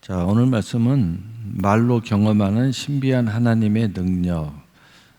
자, 오늘 말씀은 말로 경험하는 신비한 하나님의 능력,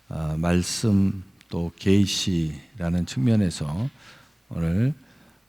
아, 말씀 또 계시라는 측면에서 오늘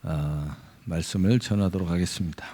아, 말씀을 전하도록 하겠습니다.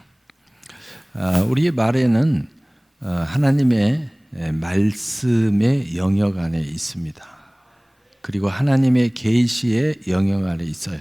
아, 우리의 말에는 아, 하나님의 에, 말씀의 영역 안에 있습니다. 그리고 하나님의 계시의 영역 안에 있어요.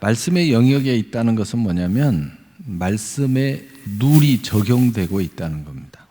말씀의 영역에 있다는 것은 뭐냐면 말씀에 룰이 적용되고 있다는 겁니다.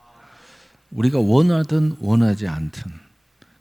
우리가 원하든 원하지 않든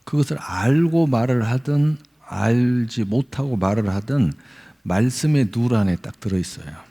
그것을 알고 말을 하든 알지 못하고 말을 하든 말씀의 룰 안에 딱 들어 있어요.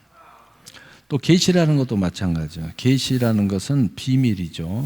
또 계시라는 것도 마찬가지죠. 계시라는 것은 비밀이죠.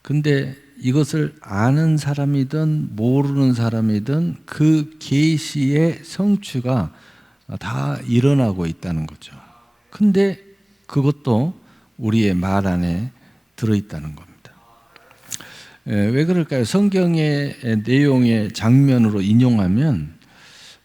근데 이것을 아는 사람이든 모르는 사람이든 그 계시의 성취가 다 일어나고 있다는 거죠. 근데 그것도 우리의 말 안에 들어있다는 겁니다. 왜 그럴까요? 성경의 내용의 장면으로 인용하면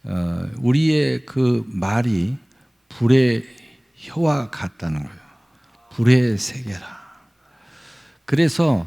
어, 우리의 그 말이 불의 혀와 같다는 거예요. 불의 세계라. 그래서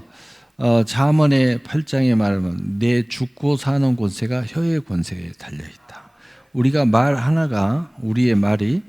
어, 자문의 8장에 말하면 내 죽고 사는 권세가 혀의 권세에 달려 있다. 우리가 말 하나가 우리의 말이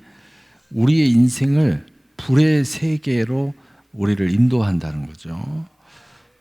우리의 인생을 불의 세계로 우리를 인도한다는 거죠.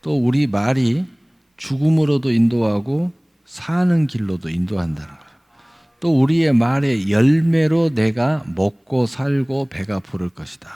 또 우리 말이 죽음으로도 인도하고 사는 길로도 인도한다는 거예요. 또 우리의 말의 열매로 내가 먹고 살고 배가 부를 것이다.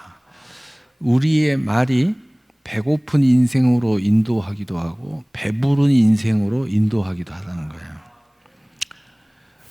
우리의 말이 배고픈 인생으로 인도하기도 하고 배부른 인생으로 인도하기도 하다는 거예요.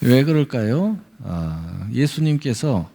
왜 그럴까요? 아, 예수님께서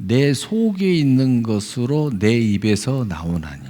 내 속에 있는 것으로 내 입에서 나오나니.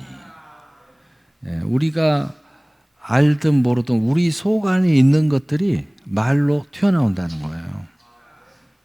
예, 우리가 알든 모르든 우리 속 안에 있는 것들이 말로 튀어나온다는 거예요.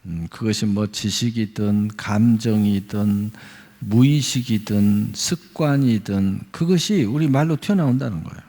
음, 그것이 뭐 지식이든 감정이든 무의식이든 습관이든 그것이 우리 말로 튀어나온다는 거예요.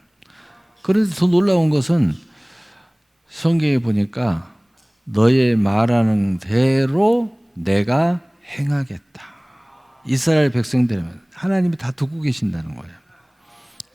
그런데 더 놀라운 것은 성경에 보니까 너의 말하는 대로 내가 행하겠다. 이스라엘 백성들은 하나님이 다 듣고 계신다는 거예요.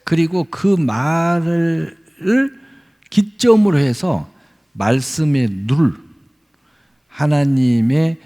그리고 그 말을 기점으로 해서 말씀의 룰, 하나님의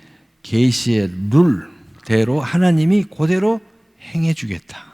계시의 룰대로 하나님이 그대로 행해 주겠다.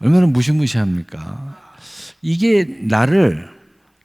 얼마나 무시무시합니까? 이게 나를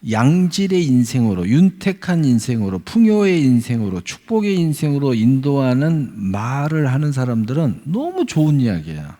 양질의 인생으로, 윤택한 인생으로, 풍요의 인생으로, 축복의 인생으로 인도하는 말을 하는 사람들은 너무 좋은 이야기야.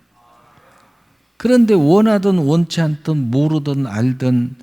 그런데 원하든 원치 않든 모르든 알든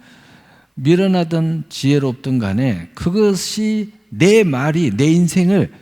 미련하든 지혜롭든 간에 그것이 내 말이 내 인생을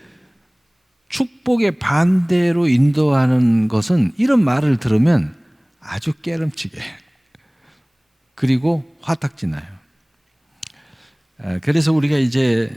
축복의 반대로 인도하는 것은 이런 말을 들으면 아주 깨름치게 그리고 화딱지 나요. 그래서 우리가 이제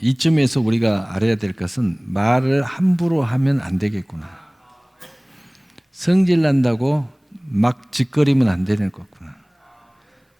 이쯤에서 우리가 알아야 될 것은 말을 함부로 하면 안 되겠구나. 성질 난다고 막 짓거리면 안 되는 거구나.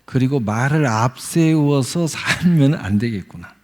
그리고 말을 앞세워서 살면 안 되겠구나.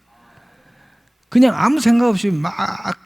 그냥 아무 생각 없이 막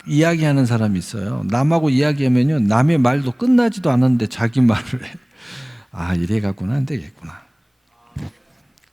이야기하는 사람이 있어요. 남하고 이야기하면요. 남의 말도 끝나지도 않았는데 자기 말을 해. 아, 이래 갖고는 안 되겠구나.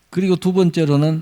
그리고 두 번째로는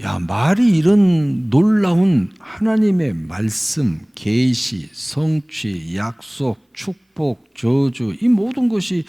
야, 말이 이런 놀라운 하나님의 말씀, 계시, 성취, 약속, 축복, 저주 이 모든 것이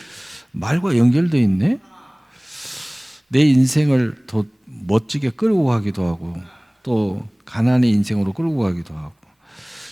말과 연결되어 있네. 내 인생을 더 멋지게 끌고 가기도 하고 또 가난의 인생으로 끌고 가기도 하고.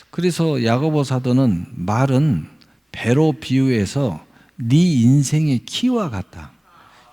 그래서 야고보 사도는 말은 배로 비유해서 네 인생의 키와 같다.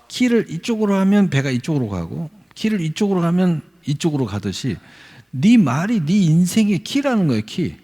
키를 이쪽으로 하면 배가 이쪽으로 가고 키를 이쪽으로 하면 이쪽으로 가듯이 네 말이 네 인생의 키라는 거예요, 키.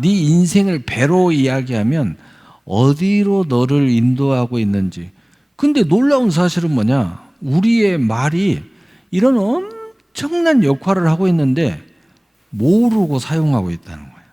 네 인생을 배로 이야기하면 어디로 너를 인도하고 있는지. 근데 놀라운 사실은 뭐냐? 우리의 말이 이런 엄청난 역할을 하고 있는데 모르고 사용하고 있다는 거예요.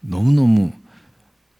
너무너무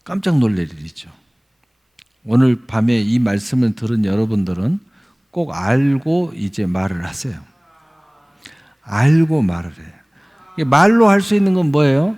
깜짝 놀랄 일이죠. 오늘 밤에 이 말씀을 들은 여러분들은 꼭 알고 이제 말을 하세요. 알고 말을 해요. 말로 할 수 있는 건 뭐예요?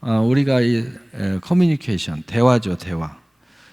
어, 우리가 이 커뮤니케이션, 대화죠, 대화.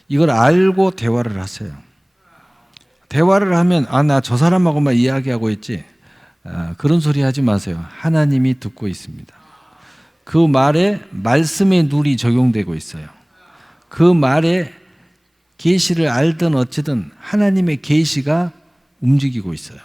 이걸 알고 대화를 하세요. 대화를 하면 아 나 저 사람하고만 이야기하고 있지 아, 그런 소리 하지 마세요. 하나님이 듣고 있습니다. 그 말에 말씀의 룰이 적용되고 있어요. 그 말에 계시를 알든 어찌든 하나님의 계시가 움직이고 있어요.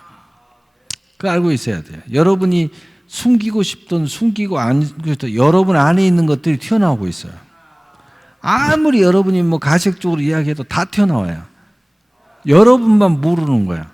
그 알고 있어야 돼요. 여러분이 숨기고 싶든 숨기고 안 싶든 여러분 안에 있는 것들이 튀어나오고 있어요. 아무리 여러분이 뭐 가식적으로 이야기해도 다 튀어나와요. 여러분만 모르는 거야.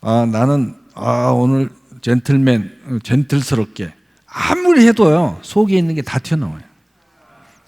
아, 나는 아, 오늘 젠틀맨 젠틀스럽게 아무리 해도요. 속에 있는 게 다 튀어나와요.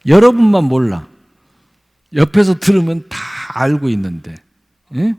여러분만 몰라. 옆에서 들으면 다 알고 있는데. 예?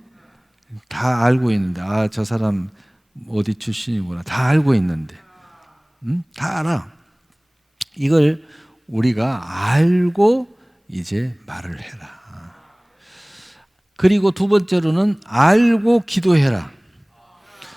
다 알고 있는데 아, 저 사람 어디 출신이구나. 다 알고 있는데. 음? 다 알아. 이걸 우리가 알고 이제 말을 해라. 그리고 두 번째로는 알고 기도해라.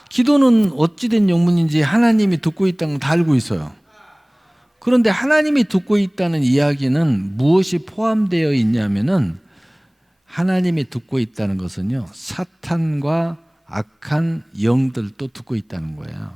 기도는 어찌된 영문인지 하나님이 듣고 있다는 걸다 알고 있어요. 그런데 하나님이 듣고 있다는 이야기는 무엇이 포함되어 있냐면은 하나님이 듣고 있다는 것은요, 사탄과 악한 영들도 듣고 있다는 거예요.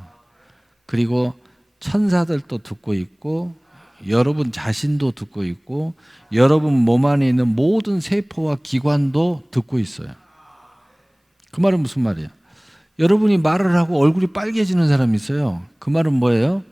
그리고 천사들도 듣고 있고 여러분 자신도 듣고 있고 여러분 몸 안에 있는 모든 세포와 기관도 듣고 있어요. 그 말은 무슨 말이에요? 여러분이 말을 하고 얼굴이 빨개지는 사람이 있어요. 그 말은 뭐예요?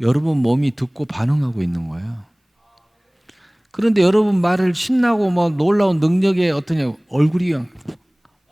여러분 몸이 듣고 반응하고 있는 거예요. 그런데 여러분 말을 신나고 뭐 놀라운 능력에 어떠냐 얼굴이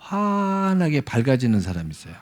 환하게 밝아지는 사람이 있어요.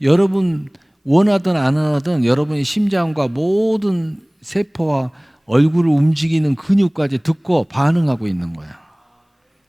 여러분 원하든 안 원하든 여러분의 심장과 모든 세포와 얼굴을 움직이는 근육까지 듣고 반응하고 있는 거야.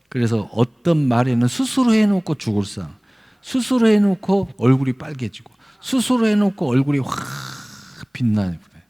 그래서 어떤 말에는 스스로 해놓고 죽을 상, 스스로 해놓고 얼굴이 빨개지고, 스스로 해놓고 얼굴이 확 거야.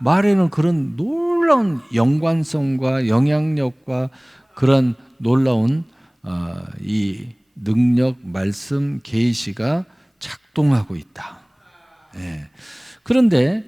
말에는 그런 놀라운 연관성과 영향력과 그런 놀라운 어, 이 능력, 말씀, 계시가 작동하고 있다. 예. 그런데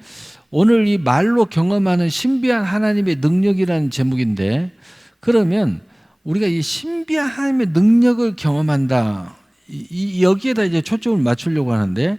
오늘 이 말로 경험하는 신비한 하나님의 능력이라는 제목인데 그러면 우리가 이 신비한 하나님의 능력을 경험한다. 이, 여기에다 이제 초점을 맞추려고 하는데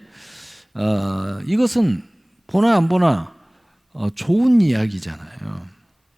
어, 이것은 보나 안 보나 어, 좋은 이야기잖아요.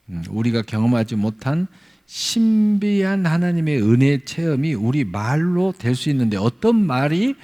음, 우리가 경험하지 못한 신비한 하나님의 은혜 체험이 우리 말로 될 수 있는데 어떤 말이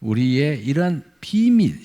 우리의 이러한 비밀,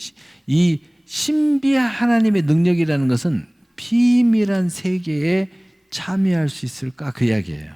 이 신비한 하나님의 능력이라는 것은 비밀한 세계에 참여할 수 있을까 그 이야기예요.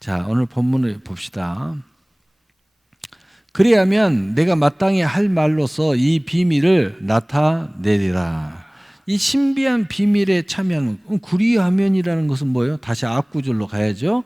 자, 오늘 본문을 봅시다. 그리하면 내가 마땅히 할 말로서 이 비밀을 나타내리라. 이 신비한 비밀에 참여하는 구리화면이라는 것은 뭐예요? 다시 앞 구절로 가야죠.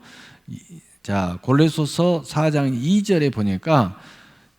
자, 골레소서 4장 2절에 보니까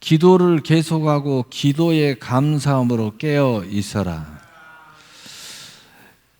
기도를 계속하고 기도의 감사함으로 깨어 있어라.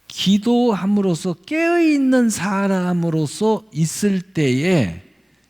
기도함으로써 깨어 있는 사람으로서 있을 때에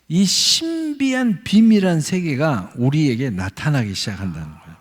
이 신비한 비밀한 세계가 우리에게 나타나기 시작한다는 거예요.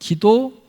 기도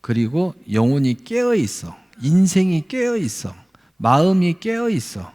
그리고 영혼이 깨어 있어. 인생이 깨어 있어. 마음이 깨어 있어.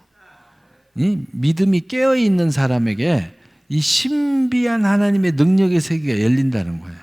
믿음이 깨어 있는 사람에게 이 신비한 하나님의 능력의 세계가 열린다는 거예요.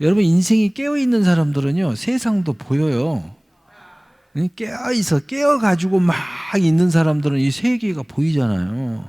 여러분 인생이 깨어 있는 사람들은요 세상도 보여요. 깨어 있어 깨어 가지고 막 있는 사람들은 이 세계가 보이잖아요.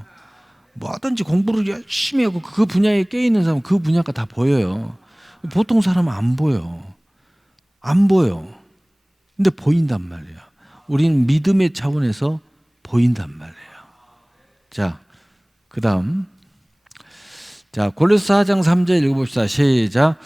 뭐든지 공부를 열심히 하고 그 분야에 깨어 있는 사람은 그 분야가 다 보여요. 보통 사람은 안 보여. 안 보여. 근데 보인단 말이야. 우리는 믿음의 차원에서 보인단 말이에요. 자, 그 다음. 자, 골로스 4장 3절 읽어봅시다. 시작.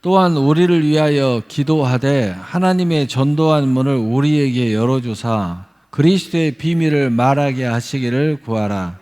또한 우리를 위하여 기도하되 하나님의 전도한 문을 우리에게 열어주사 그리스도의 비밀을 말하게 하시기를 구하라.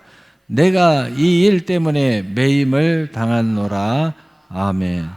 내가 이 일 때문에 매임을 당한노라. 아멘.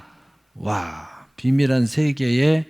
와, 비밀한 세계에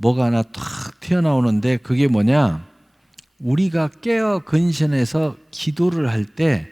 뭐가 하나 탁 튀어나오는데 그게 뭐냐? 우리가 깨어 근신해서 기도를 할 때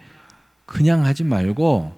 그냥 하지 말고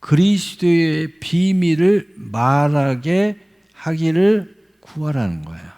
그리스도의 비밀을 말하게 하기를 구하라는 거예요.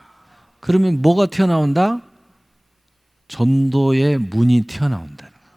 그러면 뭐가 튀어나온다? 전도의 문이 튀어나온다는 거예요.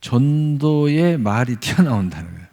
전도의 말이 튀어나온다는 거예요.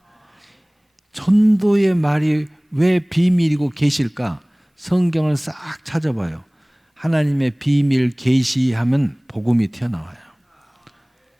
전도의 말이 왜 비밀이고 계실까? 성경을 싹 찾아봐요. 하나님의 비밀 계시하면 복음이 튀어나와요.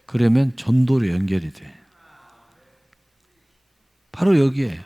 그러면 전도로 연결이 돼. 바로 여기에요.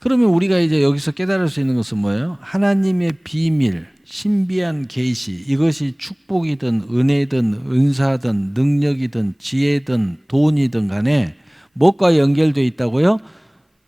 그러면 우리가 이제 여기서 깨달을 수 있는 것은 뭐예요? 하나님의 비밀, 신비한 계시 이것이 축복이든 은혜든 은사든 능력이든 지혜든 돈이든 간에 무엇과 연결되어 있다고요?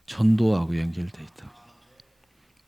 전도하고 연결되어 있다고.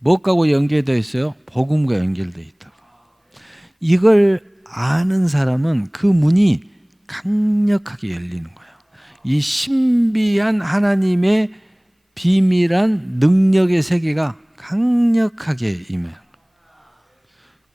무엇하고 연결되어 있어요? 복음과 연결되어 있다고. 이걸 아는 사람은 그 문이 강력하게 열리는 거예요. 이 신비한 하나님의 비밀한 능력의 세계가 강력하게 임해요.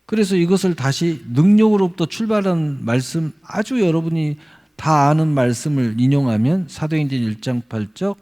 그래서 이것을 다시 능력으로부터 출발한 말씀 아주 여러분이 다 아는 말씀을 인용하면 사도행전 1장 8절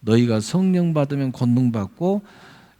너희가 성령 받으면 권능 받고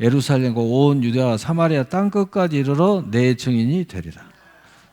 예루살렘과 온 유대와 사마리아 땅 끝까지 이르러 내 증인이 되리라.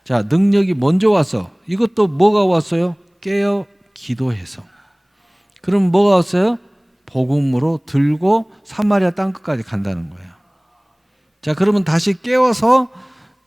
자, 능력이 먼저 왔어. 이것도 뭐가 왔어요? 깨어 기도해서. 그럼 뭐가 왔어요? 복음으로 들고 사마리아 땅 끝까지 간다는 거예요. 자, 그러면 다시 깨워서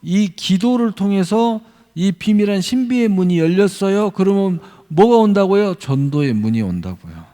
이 기도를 통해서 이 비밀한 신비의 문이 열렸어요. 그러면 뭐가 온다고요? 전도의 문이 온다고요.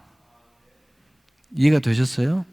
이해가 되셨어요?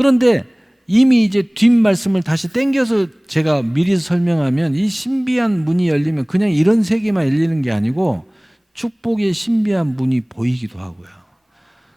그런데 이미 이제 뒷 말씀을 다시 땡겨서 제가 미리 설명하면 이 신비한 문이 열리면 그냥 이런 세계만 열리는 게 아니고 축복의 신비한 문이 보이기도 하고요.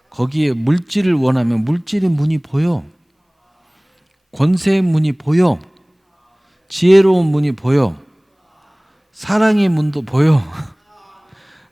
거기에 물질을 원하면 물질의 문이 보여. 권세의 문이 보여. 지혜로운 문이 보여. 사랑의 문도 보여.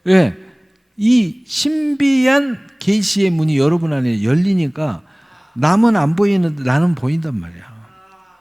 왜? 이 신비한 계시의 문이 여러분 안에 열리니까 남은 안 보이는데 나는 보인단 말이야.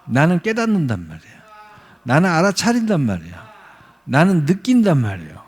나는 깨닫는단 말이야. 나는 알아차린단 말이야. 나는 느낀단 말이야.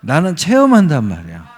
나는 체험한단 말이야.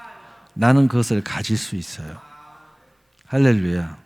나는 그것을 가질 수 있어요. 할렐루야.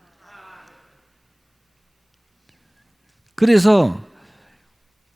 그래서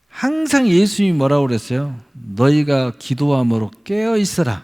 항상 예수님이 뭐라고 그랬어요? 너희가 기도함으로 깨어 있어라.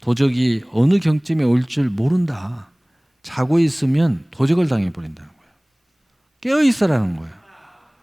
도적이 어느 경쯤에 올 줄 모른다. 자고 있으면 도적을 당해 버린다는 거예요. 깨어 있어라는 거예요.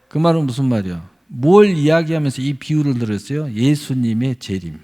그 말은 무슨 말이야? 뭘 이야기하면서 이 비유를 들었어요? 예수님의 재림.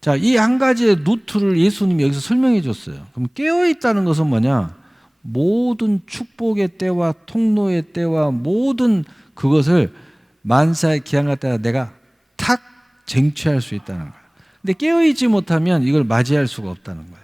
자, 이 한 가지의 루트를 예수님이 여기서 설명해 줬어요. 그럼 깨어 있다는 것은 뭐냐? 모든 축복의 때와 통로의 때와 모든 그것을 만사의 기한과 때가 내가 탁 쟁취할 수 있다는 거예요. 근데 깨어 있지 못하면 이걸 맞이할 수가 없다는 거예요.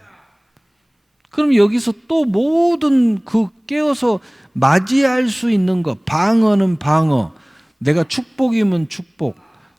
그럼 여기서 또 모든 그 깨어서 맞이할 수 있는 것, 방어는 방어, 내가 축복이면 축복,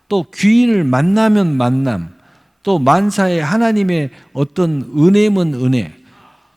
또 귀인을 만나면 만남, 또 만사의 하나님의 어떤 은혜면 은혜.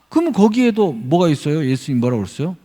그럼 거기에도 뭐가 있어요? 예수님 뭐라고 그랬어요?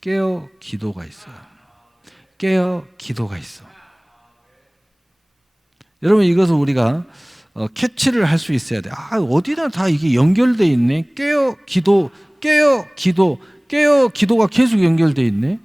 깨어 기도가 있어요. 깨어 기도가 있어. 여러분 이것을 우리가 어, 캐치를 할 수 있어야 돼. 아, 어디나 다 이게 연결돼 있네. 깨어 기도, 깨어 기도, 깨어 기도가 계속 연결돼 있네.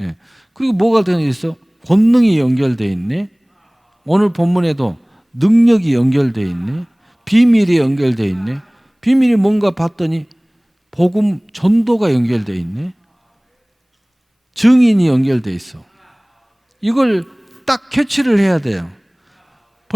예. 그리고 뭐가 되어 있어? 권능이 연결돼 있네. 오늘 본문에도 능력이 연결돼 있네. 비밀이 연결돼 있네. 비밀이 뭔가 봤더니 복음 전도가 연결돼 있네. 증인이 연결돼 있어. 이걸 딱 캐치를 해야 돼요.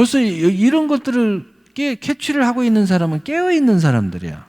벌써 이런 것들을 캐치를 하고 있는 사람은 깨어 있는 사람들이야.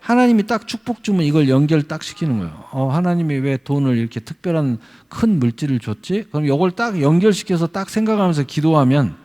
하나님이 딱 축복 주면 이걸 연결 딱 시키는 거예요. 어, 하나님이 왜 돈을 이렇게 특별한 큰 물질을 줬지? 그럼 이걸 딱 연결시켜서 딱 생각하면서 기도하면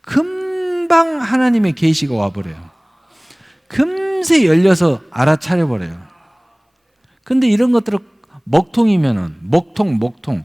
금방 하나님의 계시가 와버려요. 금세 열려서 알아차려 버려요. 근데 이런 것들을 먹통이면은 먹통 먹통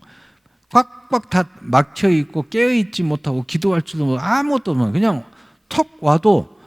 꽉꽉 다 막혀 있고 깨어 있지 못하고 기도할 줄도 모르고 아무것도 없는 그냥 턱 와도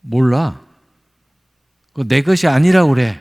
몰라. 내 것이 아니라고 그래.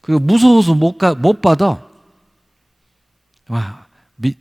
그리고 무서워서 못, 가, 못 받아. 와, 미,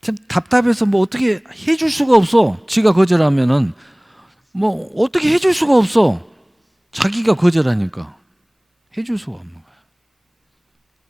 참 답답해서 뭐 어떻게 해줄 수가 없어. 지가 거절하면은 뭐 어떻게 해줄 수가 없어. 자기가 거절하니까 해줄 수가 없는 거야.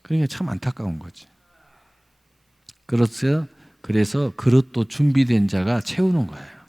그러니까 참 안타까운 거지. 그렇죠? 그래서 그릇도 준비된 자가 채우는 거예요.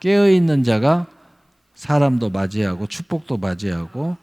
깨어 있는 자가 사람도 맞이하고 축복도 맞이하고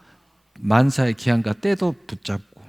만사의 기한과 때도 붙잡고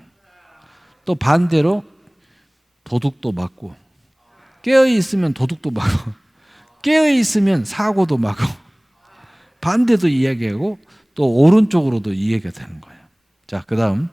또 반대로 도둑도 맞고 깨어 있으면 도둑도 맞고 깨어 있으면 사고도 맞고 반대도 이야기하고 또 오른쪽으로도 이야기가 되는 거예요. 자, 그 다음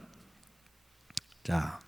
자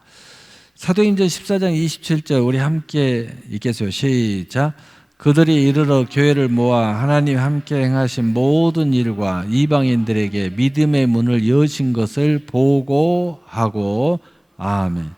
사도행전 14장 27절 우리 함께 읽겠어요. 시작. 그들이 이르러 교회를 모아 하나님 함께 행하신 모든 일과 이방인들에게 믿음의 문을 여신 것을 보고하고 아멘.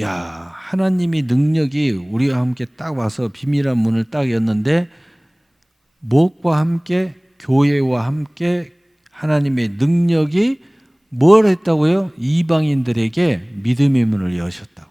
야, 하나님이 능력이 우리와 함께 딱 와서 비밀한 문을 딱 였는데 무엇과 함께 교회와 함께 하나님의 능력이 뭘 했다고요? 이방인들에게 믿음의 문을 여셨다고.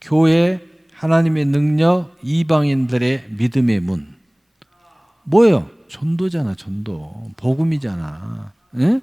교회 하나님의 능력 이방인들의 믿음의 문. 뭐예요? 전도잖아, 전도. 복음이잖아. 응?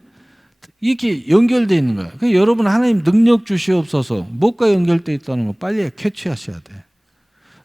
이렇게 연결되어 있는 거야. 그러니까 여러분 하나님 능력 주시옵소서. 무엇과 연결되어 있다는 거 빨리 캐치하셔야 돼.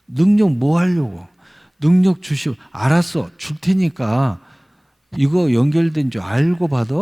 능력 뭐 하려고? 능력 주시오. 알았어. 줄 테니까 이거 연결된 줄 알고 받아?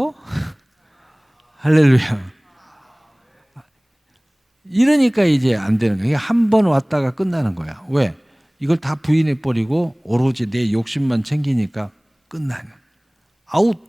할렐루야. 이러니까 이제 안 되는 거야. 한번 왔다가 끝나는 거야. 왜? 이걸 다 부인해 버리고 오로지 내 욕심만 챙기니까 끝나는. 아웃.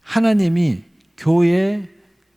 하나님이 교회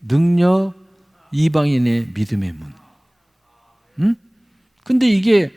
능력 이방인의 믿음의 문. 응? 근데 이게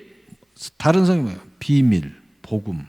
다른 성경 뭐예요? 비밀, 복음.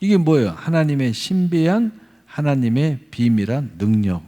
이게 뭐예요? 하나님의 신비한 하나님의 비밀한 능력.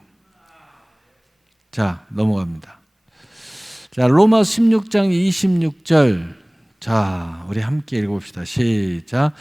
자, 넘어갑니다. 자, 로마 16장 26절. 자, 우리 함께 읽어봅시다. 시작.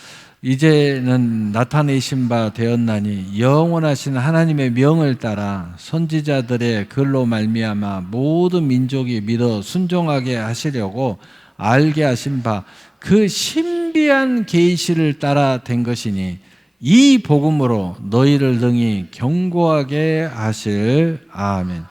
이제는 나타내신 바 되었나니 영원하신 하나님의 명을 따라 선지자들의 글로 말미암아 모든 민족이 믿어 순종하게 하시려고 알게 하신 바 그 신비한 계시를 따라 된 것이니 이 복음으로 너희를 능히 경고하게 하실 아멘.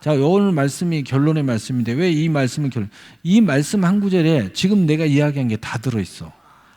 자, 오늘 말씀이 결론의 말씀인데 왜 이 말씀은 결론? 이 말씀 한 구절에 지금 내가 이야기한 게 다 들어 있어.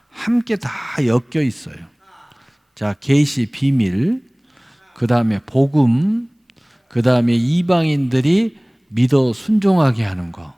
함께 다 엮여 있어요. 자, 계시 비밀, 그 다음에 복음, 그 다음에 이방인들이 믿어 순종하게 하는 거,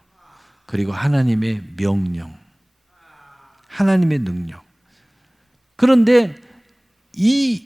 그리고 하나님의 명령, 하나님의 능력. 그런데 이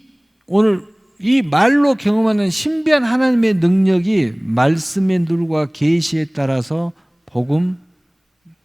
오늘 이 말로 경험하는 신비한 하나님의 능력이 말씀의 눈과 계시에 따라서 복음,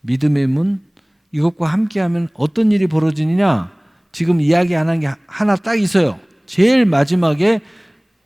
믿음의 문 이것과 함께하면 어떤 일이 벌어지느냐? 지금 이야기 안 한 게 하나 딱 있어요. 제일 마지막에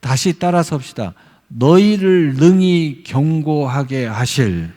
다시 따라서 합시다. 너희를 능히 경고하게 하실.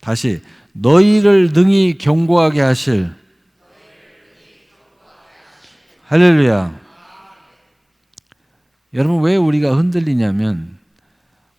다시 너희를 능히 경고하게 하실. 할렐루야. 여러분 왜 우리가 흔들리냐면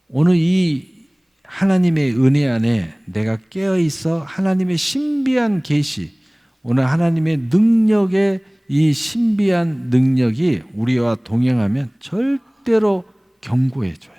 오늘 이 하나님의 은혜 안에 내가 깨어 있어 하나님의 신비한 계시 오늘 하나님의 능력의 이 신비한 능력이 우리와 동행하면 절대로 경고해 줘요.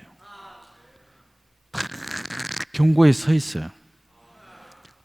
경고에 서 있어요.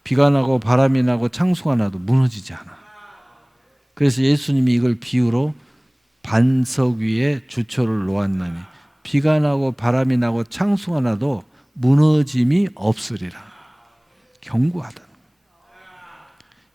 비가 나고 바람이 나고 창수가 나도 무너지지 않아. 그래서 예수님이 이걸 비유로 반석 위에 주초를 놓았나니 비가 나고 바람이 나고 창수가 나도 무너짐이 없으리라. 경고하다.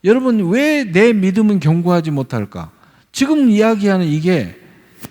여러분 왜 내 믿음은 경고하지 못할까? 지금 이야기하는 이게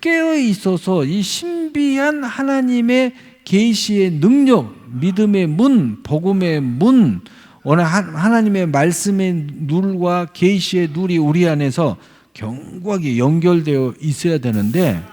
깨어 있어서 이 신비한 하나님의 계시의 능력, 믿음의 문, 복음의 문, 오늘 하나님의 말씀의 눌과 계시의 눌이 우리 안에서 견고하게 연결되어 있어야 되는데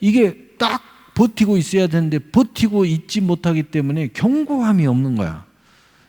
이게 딱 버티고 있어야 되는데 버티고 있지 못하기 때문에 견고함이 없는 거야.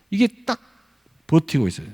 이게 딱 버티고 있어요.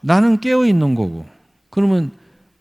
나는 깨어 있는 거고. 그러면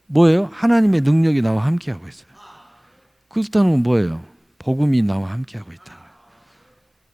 뭐예요? 하나님의 능력이 나와 함께 하고 있어요. 그렇다는 건 뭐예요? 복음이 나와 함께 하고 있다.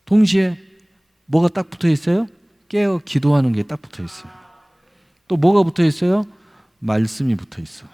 동시에 뭐가 딱 붙어 있어요? 깨어 기도하는 게 딱 붙어 있어요. 또 뭐가 붙어 있어요? 말씀이 붙어 있어.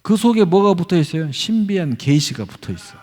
그 속에 뭐가 붙어 있어요? 신비한 계시가 붙어 있어.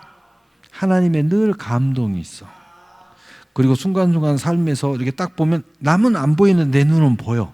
하나님의 늘 감동이 있어. 그리고 순간순간 삶에서 이렇게 딱 보면 남은 안 보이는데 내 눈은 보여.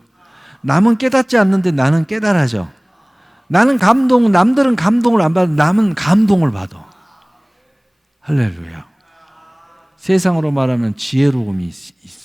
남은 깨닫지 않는데 나는 깨달아져. 나는 감동, 남들은 감동을 안 받아. 남은 감동을 받아. 할렐루야. 세상으로 말하면 지혜로움이 있- 있어.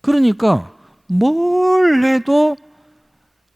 그러니까 뭘 해도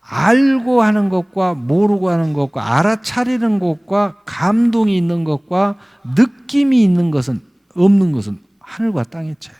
알고 하는 것과 모르고 하는 것과 알아차리는 것과 감동이 있는 것과 느낌이 있는 것은 없는 것은 하늘과 땅의 차이.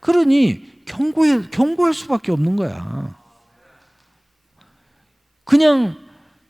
그러니 경고해 경고할 수밖에 없는 거야. 그냥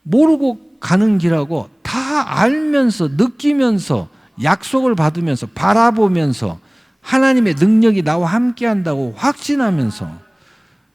모르고 가는 길하고 다 알면서 느끼면서 약속을 받으면서 바라보면서 하나님의 능력이 나와 함께 한다고 확신하면서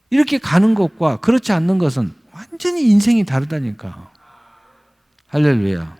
이렇게 가는 것과 그렇지 않는 것은 완전히 인생이 다르다니까. 할렐루야.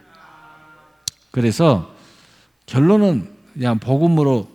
그래서 결론은 그냥 복음으로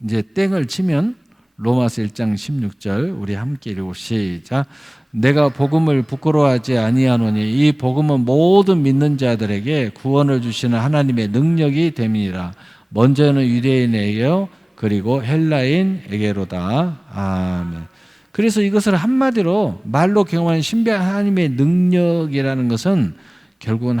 이제 땡을 치면 로마서 1장 16절 우리 함께 읽고 시작. 내가 복음을 부끄러워하지 아니하노니 이 복음은 모든 믿는 자들에게 구원을 주시는 하나님의 능력이 됨이니라. 먼저는 유대인에게요 그리고 헬라인에게로다. 아멘. 그래서 이것을 한마디로 말로 경험하는 신비한 하나님의 능력이라는 것은 결국은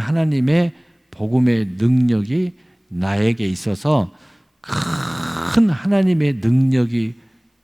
하나님의 복음의 능력이 나에게 있어서 큰 하나님의 능력이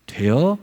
되어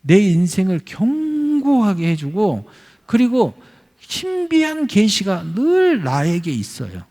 내 인생을 견고하게 해주고 그리고 신비한 계시가 늘 나에게 있어요.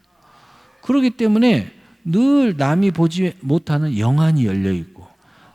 그렇기 때문에 늘 남이 보지 못하는 영안이 열려 있고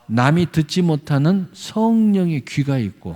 남이 듣지 못하는 성령의 귀가 있고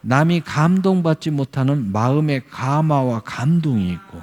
남이 감동받지 못하는 마음의 감화와 감동이 있고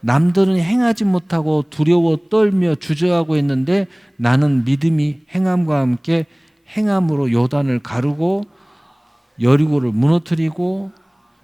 남들은 행하지 못하고 두려워 떨며 주저하고 있는데 나는 믿음이 행함과 함께 행함으로 요단을 가르고 여리고를 무너뜨리고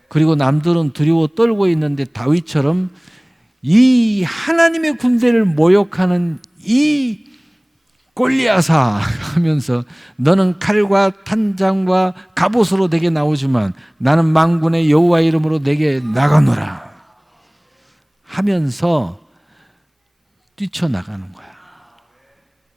그리고 남들은 두려워 떨고 있는데 다윗처럼 이 하나님의 군대를 모욕하는 이 골리아사 하면서 너는 칼과 탄장과 갑옷으로 내게 나오지만 나는 망군의 여호와 이름으로 내게 나가노라 하면서 뛰쳐나가는 거야.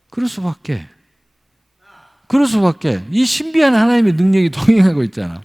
그럴 수밖에. 그럴 수밖에. 이 신비한 하나님의 능력이 동행하고 있잖아.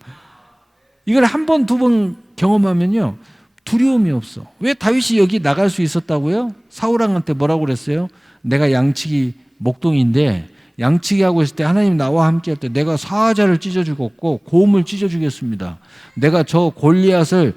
이걸 한 번, 두 번 경험하면요. 두려움이 없어. 왜 다윗이 여기 나갈 수 있었다고요? 사울왕한테 뭐라고 그랬어요? 내가 양치기 목동인데 양치기 하고 있을 때 하나님 나와 함께 할 때 내가 사자를 찢어 죽었고 곰을 찢어 주겠습니다. 내가 저 골리앗을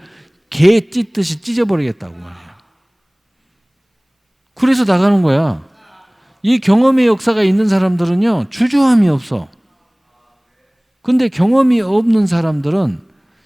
개 찢듯이 찢어 버리겠다고 말이야. 그래서 나가는 거야. 이 경험의 역사가 있는 사람들은요, 주저함이 없어. 근데 경험이 없는 사람들은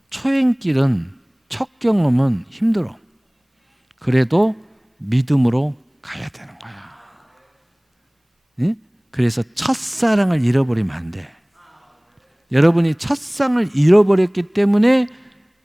초행길은 첫 경험은 힘들어. 그래도 믿음으로 가야 되는 거야. 응? 그래서 첫사랑을 잃어버리면 안 돼. 여러분이 첫상을 잃어버렸기 때문에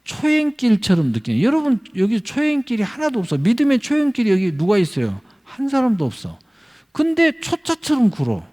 초행길처럼 느끼는. 여러분 여기 초행길이 하나도 없어. 믿음의 초행길이 여기 누가 있어요? 한 사람도 없어. 근데 초짜처럼 굴어.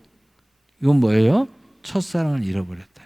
이건 뭐예요? 첫사랑을 잃어버렸다.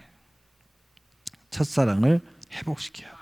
첫사랑을 회복시켜야 돼.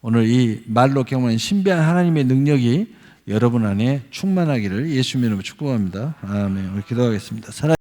오늘 이 말로 경험한 신비한 하나님의 능력이 여러분 안에 충만하기를 예수님으로 축복합니다. 아멘. 기도하겠습니다.